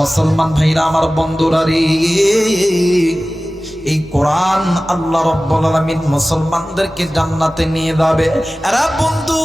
মুসলমান ভাইরা আমার বন্ধুরা রে। এই কোরআন আল্লাহ আলামিন মুসলমানদেরকে জান্নাতে নিয়ে যাবে। এরা বন্ধু,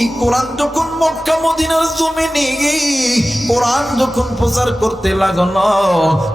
এই কোরআন যখন মক্কা, মদিনার জমিনে, কোরআন যখন প্রচার করতে লাগল,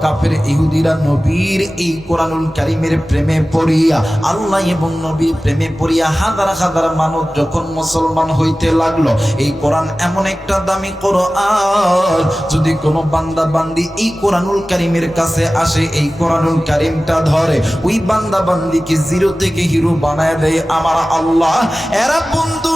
কাফের ইহুদিরা নবীর এই কোরআনুল কারিমের প্রেমে পড়িয়া, আল্লাহ এবং নবীর প্রেমে পড়িয়া হাজার হাজার মানুষ যখন মুসলমান হইতে লাগল, এই কোরআন এমন একটা দামি কোরআন। যদি কোনো বান্দা বান্দি এই কোরআনুল কারিমের কাছে আসে, এই কোরআনুল কারিমটা ধরে, ওই বান্দা বান্দিকে জিরো থেকে হিরো বানায় দেয় আমার আল্লাহ। এরা বন্ধু,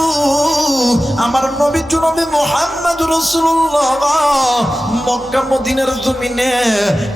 আমার নবী নবী মোহাম্মদ রসুল্লাহ মক্কা মদিনার জমিনে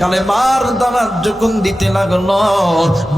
কালেমার দ্বারা যখন দিতে লাগল,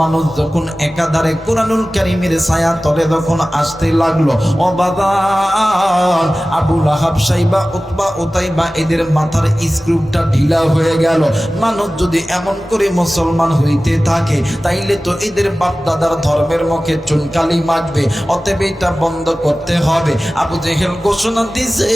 মানুষ যখন একাধারে কোরআনুল কারিমের ছায়া তলে যখন আসতে লাগল। অবাদার আবুল আহাব সাইবা, উতবা ওতাইবা এদের মাথার স্ক্রুপটা ঢিলা হয়ে গেল। মানুষ যদি এমন করে মুসলমান হইতে থাকে। তাইলে তো এদের বাপ দাদার ধর্মের মুখে চুনকালি মাখবে, অতএব এটা বন্ধ করতে হবে। আবু জেহেল ঘোষণা দিছে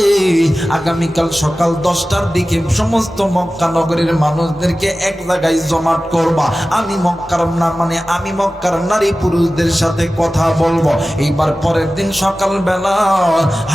আগামীকাল সকাল দশটার দিকে সমস্ত মক্কা নগরের মানুষদেরকে এক জায়গায় জমাট করবা। আমি মক্কার না মানে আমি মক্কার নারী পুরুষদের সাথে কথা বলব। এইবার পরের দিন সকাল বেলা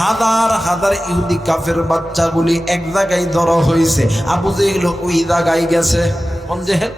হাজার হাজার ইহুদি কাফের বাচ্চাগুলি এক জায়গায় ধরা হয়েছে আবু জেহেল ওই জায়গায় গেছে। কোন জেহেল?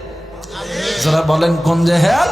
যারা বলেন কোন জেহেল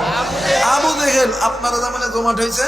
আবু জেহেল, আপনারা জামানে জমাট হয়েছে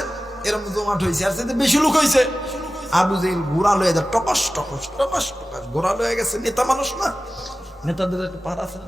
এরকম জমাট হয়েছে আর সেটা বেশি লোক হয়েছে আবু জেহেল ঘোরা লয়ে যা টকস টকস টকস টকস ঘোরা লয়ে গেছে। নেতা মানুষ না। নেতাদের একটু পাহাড় আছে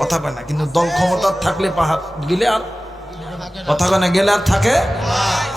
কথা কয় না, কিন্তু দল ক্ষমতা থাকলে পাহাড় গেলে আর কথা কয় গেলে আর থাকে।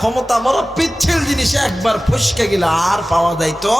ক্ষমতা আমার পিচ্ছিল জিনিস, একবার ফসকে গেলে আর পাওয়া যায় তো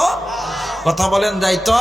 কথা বলেন যাই তো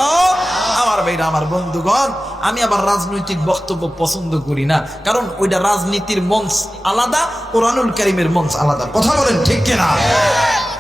আমার ভাইরা, আমার বন্ধুগণ আমি আবার রাজনৈতিক বক্তব্য পছন্দ করি না। কারণ ওইটা রাজনীতির মঞ্চ আলাদা, কোরআনুল কারিমের মঞ্চ আলাদা। কথা বলেন ঠিক কিনা?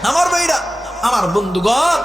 আমার ভাইরা, আমার বন্ধুগণ,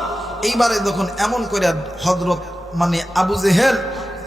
এইবারে যখন এমন করে হজরত মানে আবু জেহেল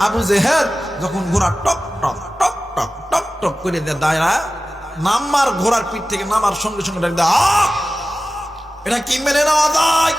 আবু জেহেল যখন ঘোড়া টক টক টক টক টক টক করে দেয় দায়রা নামার ঘোড়ার পিঠ থেকে নামার সঙ্গে সঙ্গে ডাক দেয়, "আহ! এটা কি মেনে নেওয়া যায়?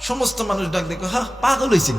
সমস্ত মানুষ ডাক দেখো হ্যাঁ পাগল হয়েছে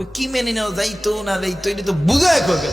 কই কি মেনে নেওয়া যাইতো না যাইতো এটা তো বুঝায় কবে?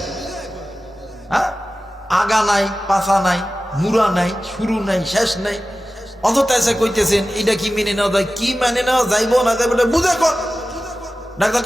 হ্যাঁ? আগা নাই, পাছা নাই মুরা নাই, শুরু নাই, শেষ নাই। অযথা এসে কইতেছেন, এটা কি মেনে নেওয়া যায়? কি মেনে নেওয়া যাইব না যাইব এটা বুঝে কর। ডাক্তার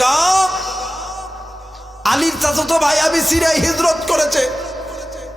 আলীর চাচাতো ভাই আবি সিরিয়ায় হিজরত করেছে।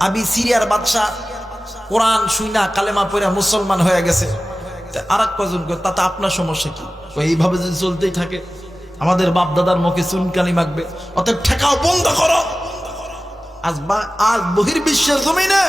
আবি সিরিয়ার বাদশাহ, কোরআন শুইনা কালেমা পড়া মুসলমান হয়ে গেছে। আর এক কজন তাতে আপনার সমস্যা কি? এইভাবে যদি চলতেই থাকে আমাদের বাপ দাদার মুখে চুনকালি মাখবে। অতএব ঠেকাও বন্ধ করো। আজ আজ বহির্বিশ্বের জমিনে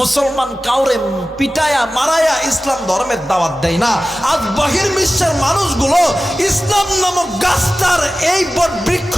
মুসলমান কাউরে পিটায়া, মারায়া ইসলাম ধর্মের দাওয়াত দেয় না। আজ বহির্বিশ্বের মানুষগুলো ইসলাম নামক গাছটার এই বট বৃক্ষ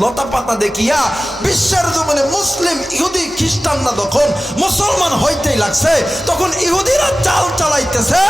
লতা পাতা দেখিয়া বিশ্বের জমিনে মুসলিম, ইহুদি, খ্রিস্টানরা যখন মুসলমান হইতেই লাগছে, তখন ইহুদিরা চাল চালাইতেছে।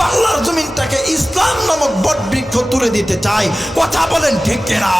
বাংলার জমিনটাকে ইসলাম নামক বট বৃক্ষ তুলে দিতে চায়। কথা বলেন ঠিক কিনা?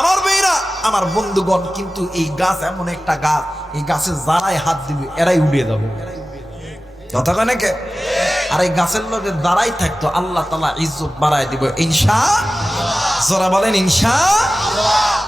আমার মেয়েরা, আমার বন্ধুগণ, কিন্তু এই গাছ এমন একটা গাছ, এই গাছের যারাই হাত দিবে, এরাই উড়িয়ে যাবে কথা কয় নাকি? আর এই গাছের লোকে দাঁড়াই থাকতো, আল্লাহ তালা ইজ্জত বাড়ায় দিব। ইনসা জোরা বলেন ইনসা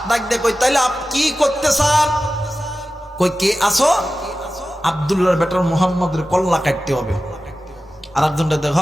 ডাক দে কই, তাইলে আপ কি করতে চান কই, কে আসো আবদুল্লাহর বেটার মোহাম্মদের কল্লা কাটতে হবে। আর একজনটা দেখ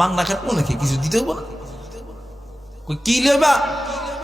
মাংনা কাটবো নাকি? কিছু দিতে হব কই, কি লেবা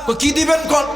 কই, কি দিবেন কোন?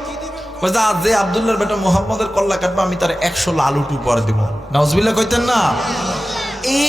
যা, যে আব্দুল্লাহর বেটা মোহাম্মদের কল্লা কাটবা, আমি তার একশো লাল উঠু পরে দিব। নাউজবিল্লাহ কইতেন না?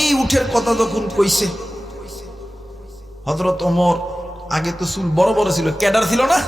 এই উঠের কথা যখন কইছে হজরত ওমর, আগে তো চুল বড় বড় ছিল ক্যাডার ছিল না?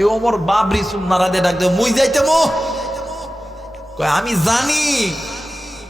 এই ওমর বাবরি চুল নারা দিয়ে ডাক দেয়, মুই যাইতে মো আমি জানি,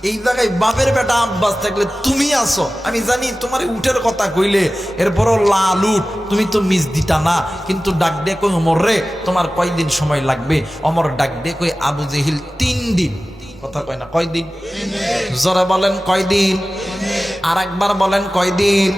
এই জায়গায় বাপের বেটা আব্বাস থাকলে তুমি আসো আমি জানি তোমার উঠের কথা কইলে, এরপরও লাল উঠ, তুমি তো মিস দিতা না। কিন্তু ডাক দে কই অমর রে, তোমার কয়দিন সময় লাগবে? অমর ডাক দে কই আবু জেহিল তিন দিন। কথা কয় না কয়দিন জোরে বলেন কয়দিন আর একবার বলেন কয়দিন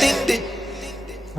তিন দিন।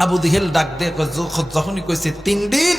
আবু জেহেল ডাক দে কয়, যখ- যখনই কইছে তিন দিন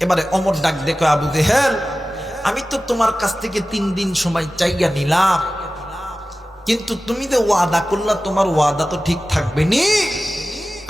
এবারে অমর ডাক দেখো আবু জেহেল আমি তো তোমার কাছ থেকে তিন দিন সময় চাইয়া নিলাম। কিন্তু তুমি যে ওয়াদা করলা তোমার ওয়াদা তো ঠিক থাকবে নি?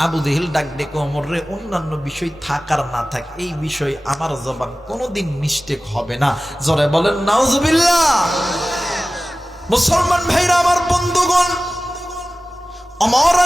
আবু জেহেল ডাক ডেকে অমর রে অন্যান্য বিষয় থাকার না থাক, এই বিষয় আমার জবান কোনোদিন মিস্টেক হবে না। জরে বলেন, নাউজুবিল্লাহ। মুসলমান ভাইরা, আমার বন্ধুগণ অমর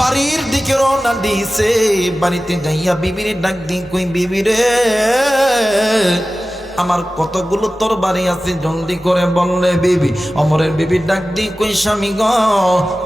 বাড়ির দিকে রওনা দিয়েছে, বাড়িতে যাইয়া বিবির ডাক দি কই বিবিরে আমার কতগুলো তোর বাড়ি আছে, জলদি করে বললে বিবি। অমরের বিবি, ডাক দি কই স্বামী গ,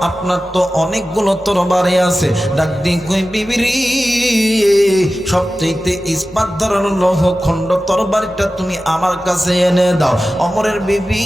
আপনার তো অনেকগুলো তোর বাড়ি আছে। ডাক দি কই বিবিরি সবচেয়ে ইস্পাত ধরার লৌহ খণ্ড বাড়িটা তুমি আমার কাছে এনে দাও। অমরের বিবি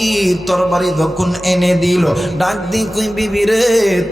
তোর বাড়ি যখন এনে দিল, ডাক দি কই বিবি রে,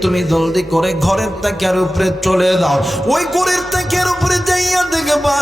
তুমি জলদি করে ঘরের তাকের উপরে চলে দাও ওই ঘরের তাকের উপরে যাইয়া দেখবা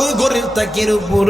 ওই ঘরের তাকের উপরে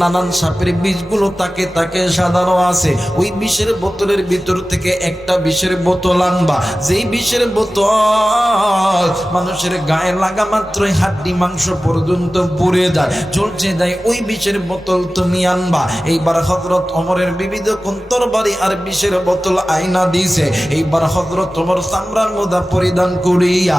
নানান সাপের বীজগুলো তাকে তাকে সাজানো আছে। ওই বিষের বোতলের ভিতর থেকে একটা বিষের বোতল আনবা। যেই বিষের বোতল মানুষের গায়ে লাগা মাত্রই হাড্ডি মাংস পর্যন্ত পুড়ে যায়। চলছে যায় ওই বিষের বোতল তুমি আনবা। এইবার হজরত অমরের বিবিধ কোন্তর বাড়ি আর বিষের বোতল আয়না দিছে। এইবার হজরত অমর সামরার মোদা পরিধান করিয়া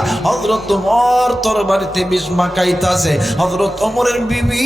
হজরত অমর তোর বাড়িতে বিষ মাকাইতাছে হজরত অমরের বিবি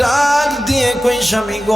ডাক দিয়ে কই স্বামী গ?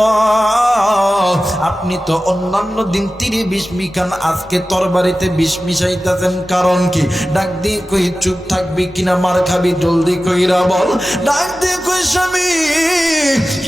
আপনি তো অন্যান্য দিন তীরে বিষ মিখান, আজকে তোর বাড়িতে বিষ মিশাইতেছেন, কারণ কি? ডাক দিয়ে কই চুপ থাকবি কিনা, মার খাবি, জলদি কইরা বল। ডাক দিয়ে কই স্বামী,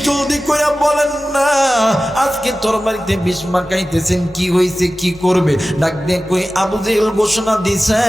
জলদি কইরা বলেন না, আজকে তোর বাড়িতে বিষ মাকাইতেছেন কি হয়েছে কি করবে? ডাক দিয়ে কই আবু জেহেল ঘোষণা দিছে,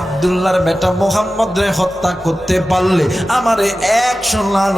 আব্দুল্লাহর বেটা মোহাম্মদ রে হত্যা করতে পারলে আমারে একশো লাল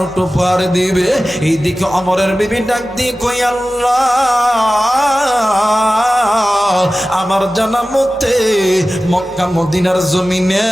উপহার দিবে। এইদিকে অমরের বিবি ডাক দিয়ে কই আমার জানা মতে মক্কা মদিনার জমিনে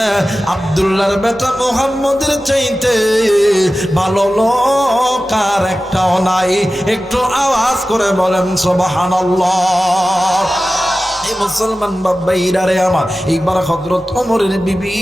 আব্দুল্লাহর বেটা মোহাম্মদের চাইতে ভালো লোক আর একটাও নাই। একটু আওয়াজ করে বলেন এই মুসলমান বাবাইরা রে আমার, এইবার হজরত অমরের বিবি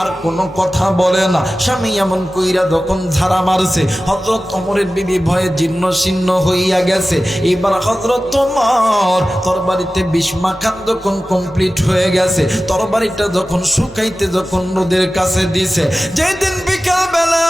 আর কোনো কথা বলে না। স্বামী এমন কইরা যখন ঝাড়া মারছে হজরত অমরের বিবি ভয়ে জীর্ণ শীর্ণ হইয়া গেছে। এইবার হজরত তোমার তোর বাড়িতে বিষ্মা খান যখন কমপ্লিট হয়ে গেছে তোর বাড়িটা যখন শুকাইতে যখন নদীর কাছে দিছে, যেদিন বিকাল বেলা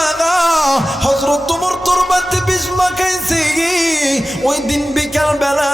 হজরত বিষ্মা খাইছে ওই দিন বিকাল বেলা,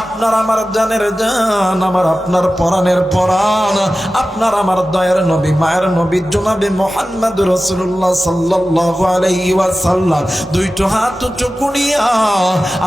আপনার আমার জানের জান, আমার আপনার পরাণের পরাণ আপনার আমার দয়ের নবী, মায়ের নবী, জনাবে মোহাম্মদ রসুল্লাহ সাল্লাল্লাহু আলাইহি ওয়াসাল্লাম। দুইটো হাত উঁচু কুড়িয়া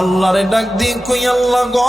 আল্লাহরে ডাক দিয়ে কই, আল্লাহ গো।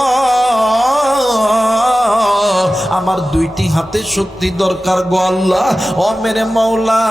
আমার দুইটি হাতে শক্তি দরকার গো আল্লাহ। ও মেরে মৌলা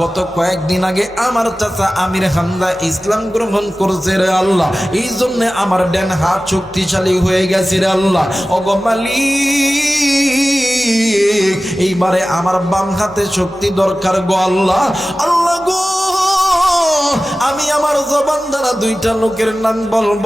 গত কয়েকদিন আগে আমার চাচা আমির হামদা ইসলাম গ্রহণ করছে রে আল্লাহ। এই জন্য আমার ড্যান হাত শক্তিশালী হয়ে গেছে রে আল্লাহ। অগমালিক এইবারে আমার বাম হাতে শক্তি দরকার গো আল্লাহ। আল্লাহ গো আমি আমার জবান দ্বারা দুইটা লোকের নাম বলব।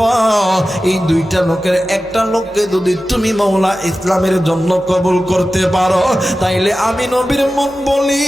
এই দুইটা লোকের একটা লোককে যদি তুমি মৌলা ইসলামের জন্য কবুল করতে পারো, তাইলে আমি নবীর মন বলি।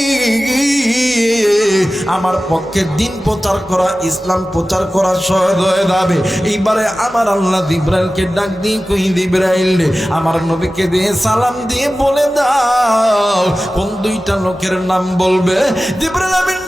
আমার পক্ষে দিন প্রচার করা, ইসলাম প্রচার করা সহজ হয়ে যাবে। এইবারে আমার আল্লাহ দিব্রাইলকে ডাক দিয়ে কই দিব্রাইল আমার নবীকে দিয়ে সালাম দিয়ে বলে দাও, কোন দুইটা লোকের নাম বলবে? দিব্রাইল আমিন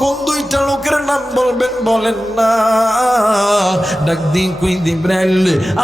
কোন দুইটা লোকের নাম বলবেন বলেন না। ডাক দিন কুই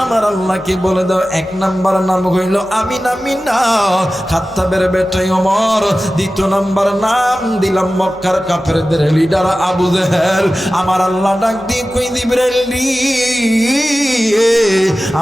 আমার আল্লাহকে বলে দাও, এক নাম্বার নাম হইল আমিন আমিনা খাত্তাবের বেটাই অমর দ্বিতীয় নাম্বার নাম দিলাম মক্কার কাফেরদের লিডার আবু জেহেল। আমার আল্লাহ ডাক দিয়ে কুই দিব্রাইল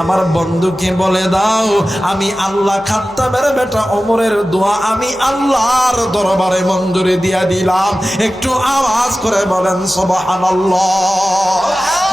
আমার বন্ধুকে বলে দাও, আমি আল্লাহ খাত্তা খাত্তাবের বেটা অমরের দোয়া আমি আল্লাহর দরবারে মঞ্জুরি দিয়া দিলাম। একটু আওয়াজ করে বলেন সবাহ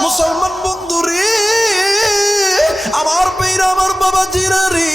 মুসলমান বন্ধু আমার বাবা জিরা রে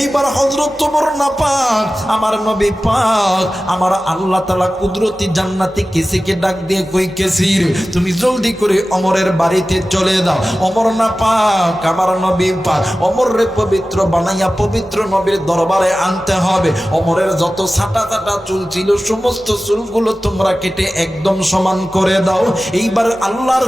এইবার হজরত তোমার না পাক, আমার নবী পাক, আমার আল্লাহ তালা কুদরতি জান্নাতি কেসিকে ডাক দিয়ে কই কেসির, তুমি জলদি করে অমরের বাড়িতে চলে দাও অমর না পাক, আমার নবী পাক অমরের পবিত্র বানাইয়া পবিত্র নবীর দরবারে আনতে হবে। অমরের যত ছাটা ছাটা চুল ছিল, সমস্ত চুলগুলো তোমরা কেটে একদম সমান করে দাও। এইবার আল্লাহর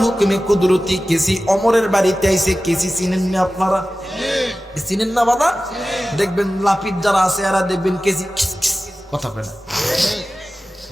হুকুমে কুদরতি কেসি অমরের বাড়িতে আইসে কেসি চিনেন না আপনারা? চিনেন না দেখবেন লাপিদ যারা আছে, এরা দেখবেন খিস কথা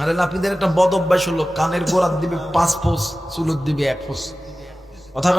আরে লাপিদের একটা বদ অভ্যাস হলো, কানের গোড়ার দিবে পাঁচ চুলত দিবে এক কথা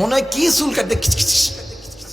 মনে কি চুল।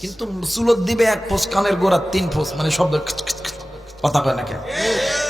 কিন্তু চুলত দিবে এক ফোস, কানের গোড়ার তিন ফোস মানে শব্দ। কথা কয় নাকি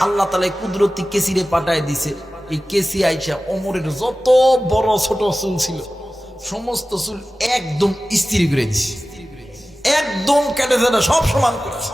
আল্লাহ তালা কুদরতি কেসিরে পাঠায় দিছে। এই কেসি আইসা অমরের যত বড় ছোট চুল ছিল সমস্ত চুল একদম স্থির করে দিছে। একদম কেটে ফেলে সব সমান করেছে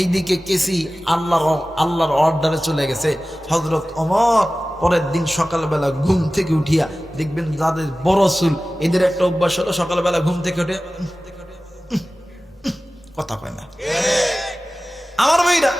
এইদিকে কেসি আল্লাহর আল্লাহর অর্ডারে চলে গেছে। হজরত অমর পরের দিন সকালবেলা ঘুম থেকে উঠিয়া দেখবেন যাদের বড় চুল, এদের একটা অভ্যাস হলো সকালবেলা ঘুম থেকে উঠে কথা কয় না। আমার মেয়েরা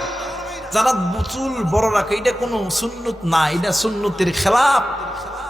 যারা চুল বড় রাখে, এটা কোনো সুন্নত না, এটা সুন্নতির খেলাপ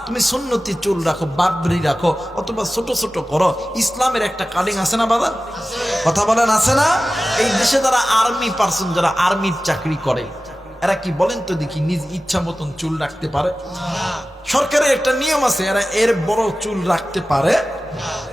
তুমি সুন্নতি চুল রাখো, বাবরি রাখো, অথবা ছোট ছোট করো। ইসলামের একটা কালিং আছে না বাবা? কথা বলেন, আছে না? এই দেশে যারা আর্মি পার্সন যারা আর্মির চাকরি করে, এরা কি বলেন তো দেখি, নিজ ইচ্ছা মতন চুল রাখতে পারে? সরকারের একটা নিয়ম আছে, এরা এর বড় চুল রাখতে পারে।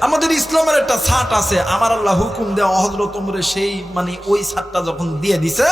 আমাদের ইসলামের একটা ছাট আছে, আমার আল্লাহ হুকুম দেওয়া হজরত সেই মানে ওই ছাটটা যখন দিয়ে দিছে,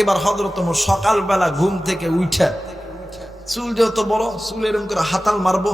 এবার হজরত সকালবেলা ঘুম থেকে উঠে চুল যেহেতু বড়, চুল এরকম করে হাতাল মারবো।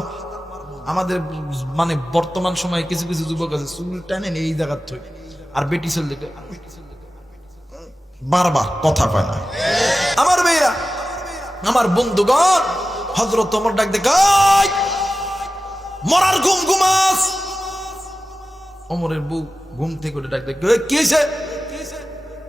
আমাদের মানে বর্তমান সময়ে কিছু কিছু যুবক আছে, চুল টানেন, এই জায়গার থেকে আর বেটি চুল দেখে বারবার কথা কয় না। আমার মেয়েরা আমার বন্ধুগণ হজরত তোমার ডাক দেখাই মরার ঘুম ঘুমাস। অমরের বউ ঘুম থেকে ডাক দেখ কি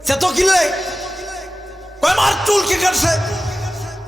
সে তো কিনলে। কয়, মার চুল কে কাটছে?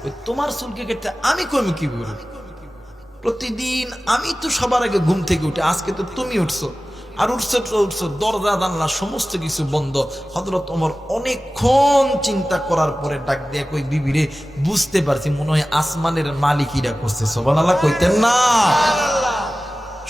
ওই তোমার চুলকে কেটে আমি কমে কি বলি প্রতিদিন আমি তো সবার আগে ঘুম থেকে উঠে, আজকে তো তুমি উঠছো। আর উঠছো উঠছো, দরজা, জানলা, সমস্ত কিছু বন্ধ। হজরত ওমর অনেকক্ষণ চিন্তা করার পরে ডাক দিয়ে কই বিবিরে বুঝতে পারছি, মনে হয় আসমানের মালিকিরা করছে। সোবানাল্লাহ কইতেন না।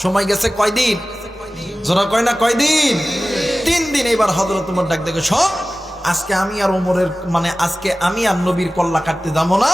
সময় গেছে কয়দিন? জোরা কয় না, কয়দিন? তিন দিন। এবার হজরত তোমার ডাক দেখে সব আজকে আমি আর ওমরের মানে আজকে আমি আর নবীর কল্লা কাটতে যাব না,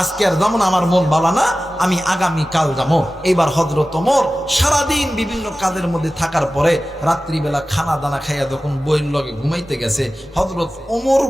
আজকে আর যাব না, আমার মন ভালো না, আমি আগামী কাল যাব। এইবার হজরত ওমর সারাদিন বিভিন্ন কাজের মধ্যে থাকার পরে রাত্রিবেলা খানা দানা খাইয়া যখন বইয়ের লগে ঘুমাইতে গেছে হজরত ওমর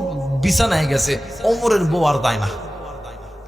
বিছানায় গেছে, ওমরের বউ আর দায় না।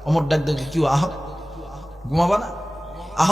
ওমর ডাক দেখে কি আহ, ঘুমাবা না? আহ,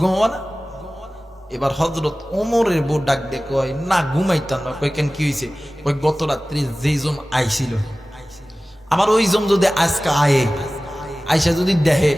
ঘুমাবা না? এবার হজরত ওমরের বউ ডাক দে কয়, না, ঘুমাইতাম না। কয়, কেন, কি হয়েছে কয়, গত রাত্রি যেই জম আইছিল। আবার ওই জম যদি আজকে আয়ে, আইসা যদি দেহে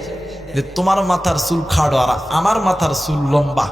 যে তোমার মাথার চুল খাড়ো আর আমার মাথার চুল লম্বা,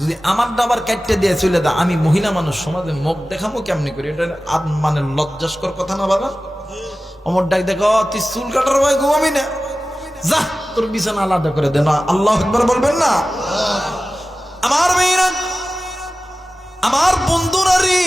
যদি আমার ডাবার কাটতে দিয়ে চলে দা আমি মহিলা মানুষ সমাজে মুখ দেখামো কেমনি করি? এটা আর মানে লজ্জাস্কর কথা না বাবা? অমর ডাক দেখো তুই চুল কাটার ভাই ঘুমাবি না। যা, তোর বিছানা আলাদা করে দে। না, আল্লাহ একবার বলবেন না? আমার মেয়েরা আমার বন্ধুরা রে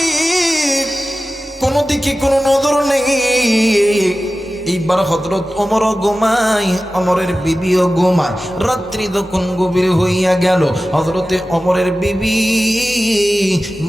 কোনো দিকে কোনো নজর নেই। এইবার হজরত অমর গোমাই অমরের বিবিও গোমায় রাত্রি তখন গভীর হইয়া গেল হজরতে অমরের বিবি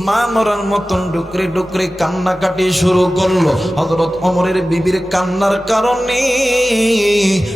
মা মরার মতন ডুকরে ডুকরে কান্না কাটি শুরু করল। হজরত অমরের বিবির কান্নার কারণে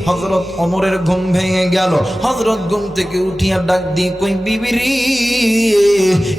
হজরত অমরের ঘুম ভেঙে গেল। হজরত ঘুম থেকে উঠিয়া ডাক দিয়ে কই বিবিরি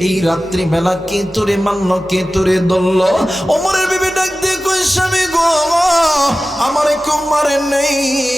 এই রাত্রি বেলা কে তোরে মানল কে তোরে দলল অমরের বিবি ডাক দিয়ে কই স্বামী গো আমার কেউ মারে নেই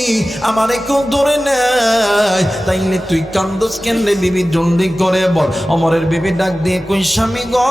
আমার কেউ ধরে নেই তাইলে তুই কান্দস কেনলে বিবি? জলদি করে বল। অমরের বিবি ডাক দিয়ে কই, স্বামী গো,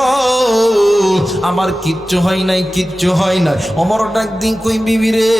আমার কিচ্ছু হয় নাই, কিচ্ছু হয় নাই। অমর ডাক দিয়ে কই, বিবি রে,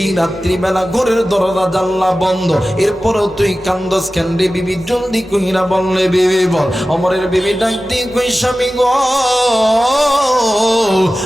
এই রাত্রিবেলা ঘরের দরজা, জানলা বন্ধ। এরপরেও তুই কান্দস কেন রে বিবি? জলদি কইরা বললে বিবি, বল। অমরের বিবি ডাক দিয়ে কই, স্বামী গো,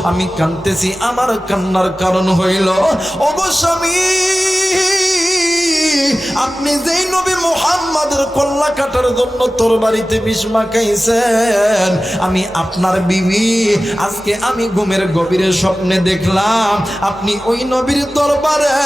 আমি কানতেছি, আমার কান্নার কারণ হইল। স্বামী আপনি যেই নবী মুহাম্মাদের কল্লা কাটার জন্য তোর বাড়িতে বিষ মাখাইছেন, আমি আপনার বিবি। আজকে আমি ঘুমের গভীরে স্বপ্নে দেখলাম, আপনি ওই নবীর দরবারে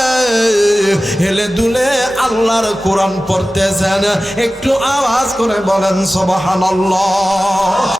হেলে দুলে আল্লাহর কোরআন পড়তেছেন। একটু আওয়াজ করে বলেন, সবহানাল্লাহ।